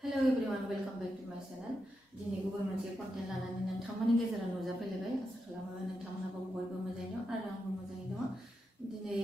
hello everyone welcome back to my channel दिनै गुबै मोनसे कन्टेन्ट लानानै नोंथांमोननि गेजेराव नुजाफैलायबाय आसा खालामो नोंथांमोनाबो बयबो मोजाङै दं आरो आंबो मोजाङै दङ दिनै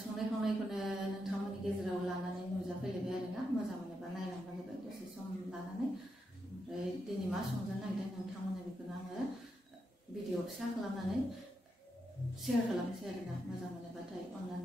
संनाय खावनायखौनो नोंथांमोननि गेजेराव लानानै नुजाफैलायबाय आरोना मोजां मोनोबा नायलांबानो जाबाय दसे सम लानानै ओमफ्राय दिनै मा संजानो नागिरदों नोंथांमोननो बेखौनो आङो भिडिअ फिसा खालामनानै शेयार खालामनोसै आरोना मोजां मोनोबाथाय अननानै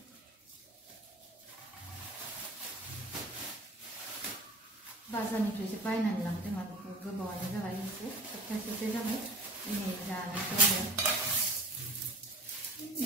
बाजारनिफ्रायसो बायनानै लांदों आं बेखौ गोबावानो जाबाय एसे सप्तासेसो जाबाय दिनै जानोसै आरो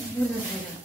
बुरजा जायगा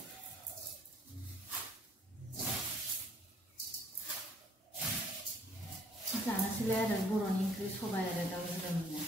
जानोसैलाय आरो बर'नि ओंख्रि सबाइ आरो दाउ रोदोमनो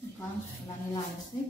बेखौ आं सुनानै लानोसै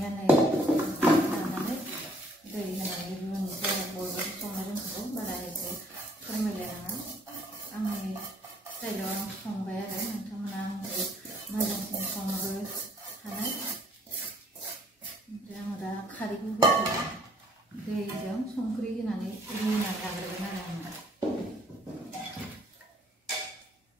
당연히 나는 너희는 이분은 이제 뭘 소말은 그거 말아야지 그러면은 아무리 세려 공부해야 돼 정말 맞은 공부를 하는 그냥 다 가리고 그래 내일은 손그리기 나니 이리 나가 그러면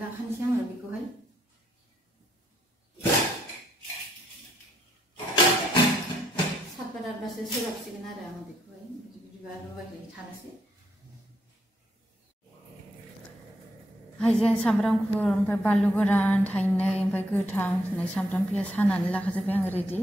लाखानोसै आङो बेखौहाय आं हाइजें सामब्राम गुफुर ओमफ्राय गोरान थाइनै सामब्राम पियास हानानै लाखाजोब्बाय आङो रेडि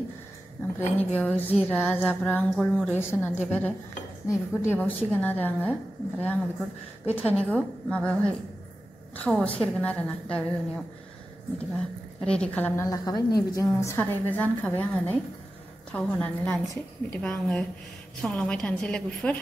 ओमफ्राय नैबेयाव जिरा जाब्रां गलमुरिस होनानै देबाय आरो नैबेखौ देबावसिगोन बे थाइनैखौ माबायावहाय 타오 세르그나라나 다요니요 미디가 레디 칼람나 라카베 네비징 사레베 잔 카베 안에 타오 호나니 라니세 미디가 송라마이 탄세 레구퍼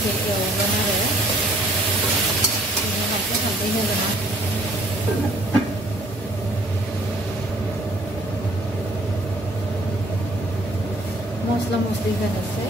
होनानै दसे एवगोन आरो बेनि उनावसो हालदै होगोन आं मस्ला मस्लि होनोसै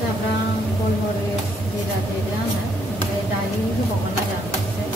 जाब्रां गलमरिस जिरा देदो आङो ओमफ्राय दालि होबावगोन आरो आं एसे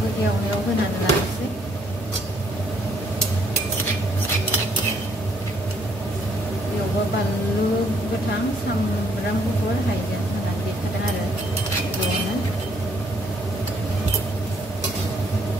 बेखौ एवनायाव होनानै लानोसै सामब्राम गुफुर हाइजें होनानै देखादों आरो बेयावनो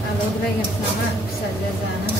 आलौद्राय आन्दायगोनसो नामा फिसाजोआ जानो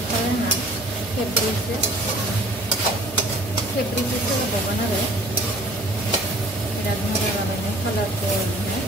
सबाइयाबो दानखाबाय आंहा खेब्रैसो खेब्रैसो होबावगोन आरो बिराद मोजां जाबाय कालारफुलनो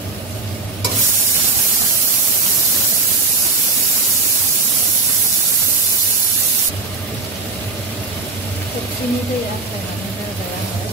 थोरसिनि दै आखायनानै होबाय आङो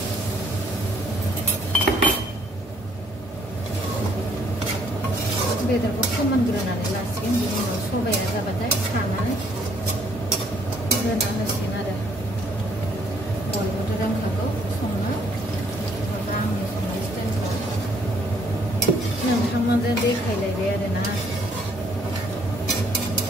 बेदरखौ फोमोनग्रोनानै लासिगोन बिनि उनाव सबाया जाबाथाय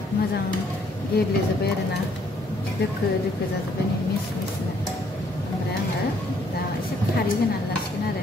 बिराद मोजां गेब्लेजोब्बाय आरोना दोखो दोखो जाजोब्बाय नै मिस मिसनो ओमफ्राय आङो दा एसे खारै होनानै लासिगोन आरो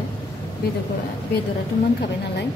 बेदरखौ बेदराथ' मोनखाबाय नालाय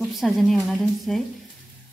बेखौ एवना दोनसै।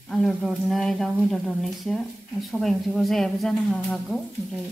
आलु दरनै दाउ बेदर दरनैसो सबाइ ओंख्रिखौ जायाबो जानो हागौ। ओमफ्राय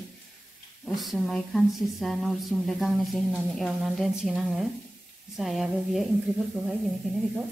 उसुमाय खानसिसा नरसिं बिलाइ गांनैसो होनानै एवनानै दोनसिगोन आङो। जायाबो बियो ओंख्रिफोरखौहाय, बेनिखायनो बेखौ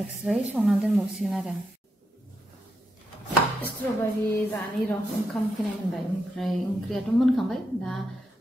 एक्सट्रायै संनानै दोनबावसिगोन आरो। स्ट्रबेरि जानि र' ओंखाम मोनबाय। ओमफ्राय ओंख्रियाथ' मोनखांबाय। दा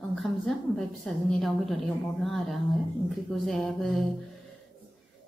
ओंखामजों ओमफ्राय फिसाजोनि दाउ बेदर एवबावदों आरो आङो। ओंख्रिखौ जायाबो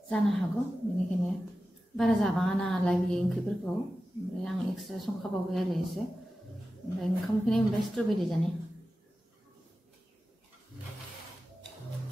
जानो हागौ। बेनिखायनो बारा जाबाङा नालाय बे ओंख्रिफोरखौ ओमफ्राय आं एक्सट्रा संखाबावबाय आरो एसे ओमफ्राय ओंखाम उखैनाय मोनबाय स्ट्रबेरि जानो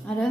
आरो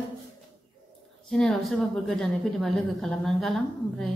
चेनेलाव सोरबाफोर गोदानै फैदोंबा लोगो खालामनानै गालां ओमफ्राय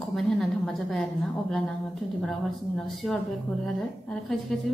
कमेन्ट होनानै थांबा जाबाय आरोना अब्लानो आङो टुवेन्टिफर आवार्सनि उनाव सियर बेक हरो आरो आरो खायसे खायसे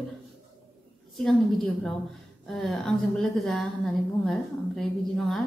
सिगांनि भिडिअफ्राव आंजोंबो लोगो जा होननानै बुङो ओमफ्राय बिदि नङा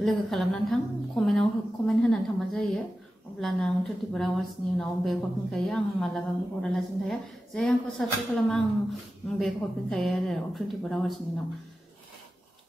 लोगो खालामनानै थां कमेन्टआव कमेन्ट होनानै थांबानो जायो अब्लाना आं टुवेन्टि फर आवार्सनि उनाव बेग हरफिनखायो आं मालाबाबो हरालासिनो थाया जाय आंखौ साबसक्राइब खालामा आं बेग हरफिनखायो आरो टुवेन्टि फर आवार्सनि उनाव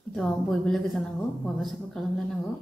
थ' बयबो लोगो जानांगौ बयबो सापर्ट खालामलायनांगौ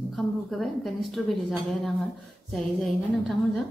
ओंखामबो उखैबाय ओंखायनो स्ट्रबेरि जाबाय आरो आङो जायै जायैनो नोंथांमोनजों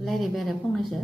रायज्लायबाय आरो फंनैसो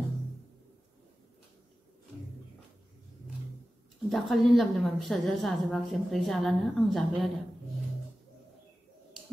दाखालिनि लाबोदोंमोन फिसाजोआ जाजोबाखिसै ओमफ्राय जालानो आं जाबाय आरो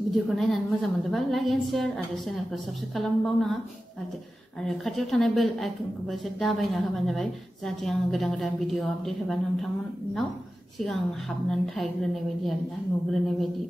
भिडिअखौ नायनानै मोजां मोनदोंबा लाइक एन्ड शेयार आरो चेनेलखौ साबस्क्राइब खालामबावनाङा आरो आरो खाथियाव थानाय बेल आइकनखौबो एसे दाबायना होबानो जाबाय जाहाथे आङो गोदान गोदान भिडिअ आपडेट होबा नोंथांमोननाव सिगां हाबनानै थाहैग्रोनाय बायदि आरोना नुग्रोनाय बायदि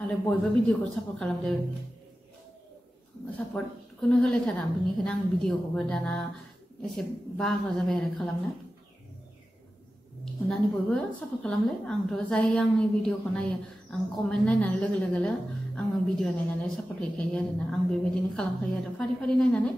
आरो बयबो भिडिअखौ सापर्ट खालामदो सापर्टखौनो होलायथारा बेनिखायनो आं भिडिअखौबो दाना एसे बाग्रा जाबाय आरो खालामनो अननानै बयबो सापर्ट खालामलाय आंथ' जाय आंनि भिडिअखौ नायो आं कमेन्ट नायनानै लोगो लोगोलो आङो भिडिअ नायनानै सापर्ट हैखायो आरोना आं बेबायदिनो खालामखायो आरो फारि फारि नायनानै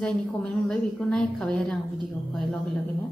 जायनि कमेन्ट मोनबाय बेखौ नायखाबाय आरो आं भिडिअखौहाय लगे लगेनो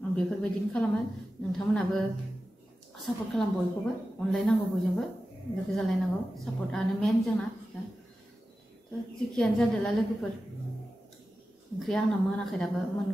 आं बेफोरबायदिनो खालामो नोंथांमोनाबो सापर्ट खालाम बयखौबो अनलायनांगौ बयजोंबो लोगो जालायनांगौ सापर्टआनो मेन जोंना जिखियानो जादोला लोगोफोर ओंख्रिया आंना मोनाखै दाबो मोन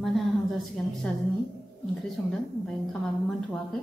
मोनहांहां जासिगोन फिसाजोनि ओंख्रि संदों ओमफ्राय ओंखामाबो मोनथ'वाखै।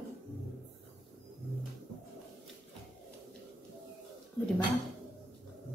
बिदिबा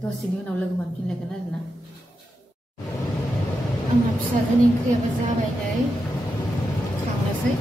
दसेनि उनाव लोगो मोनफिनलायगोन आरोना। आंना फिसाजोनि ओंख्रियाबो जाबाय नै। खांनोसै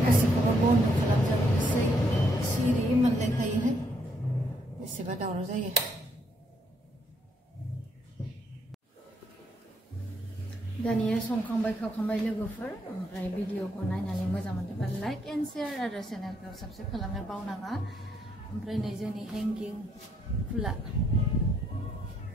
गासैखौबो बन्द' खालामजोबनोसै। सिरि मोनलायखायोहाय। बेसेबा दावराव जायो। दानिया संखांबाय खावखांबाय लोगोफोर ओमफ्राय भिडिअखौ नायनानै मोजां मोनदोंबा लाइक एन्ड शेयार आरो चेनेलखौ साबस्क्राइब खालामनो बावनाङा ओमफ्राय नै जोंनि हेंगिं फुला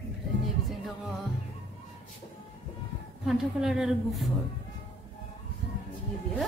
ओमफ्राय नैबेजों दङ फान्थाव कालार आरो गुफुर नैबेयो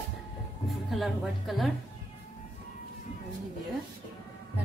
गुफुर कालार वाइट कालार ओमफ्राय नैबेयो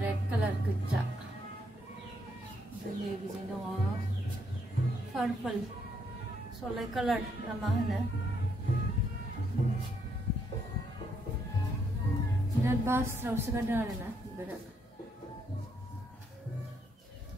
रेड कालार गोजा ओमफ्राय नैबेजों दङ पार्पल सलाय कालार ना मा होनो बिराद बास्रावसो गारदों आरोना बिराद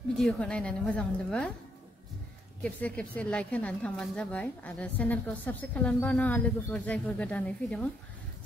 भिडिअखौ नायनानै मोजां मोनदोंबा। खेबसे खेबसे लाइक होनानै थांबानो जाबाय। आरो चेनेलखौ साबस्क्राइब खालामबा नाङा लोगोफोर जायफोर गोदानै फैदोंमोन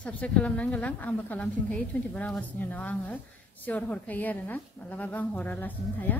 साबस्क्राइब खालामनानै गालां आंबो खालामफिनखायो टुवेन्टिफोर आवार्सनि उनाव आङो सियर हरखायो आरोना। मालाबाबो आं हरालासिनो थाया।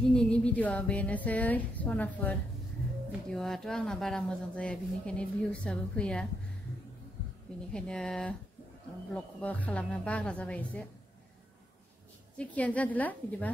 दिनैनि भिडिअआ बेनोसै। सनाफोर। भिडिअआथ' आंना बारा मोजां जाया बिनिखायनो भिउसआबो फैया बिनिखायनो ब्लगखौबो खालामनो बाग्रा जाबाय एसे जेखियानो जादोला बिदिबा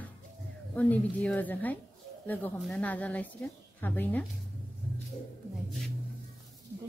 उननि भिडिअजोंहाय लोगो हमनो नाजालायसिगोन थाबैनो नै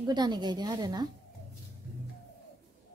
गोदानै गायदों आरोना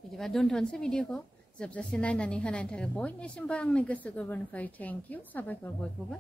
बिदिबा दोनथ'नोसै भिडिअखौ जोबजासे नायनानै होनायनि थाखाय बयनिसिमबो आंनि गोसो गोरबोनिफ्राय थेंक इउ साबायखर बयखौबो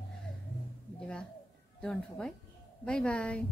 बिदिबा दोनथ'बाय Bye-bye.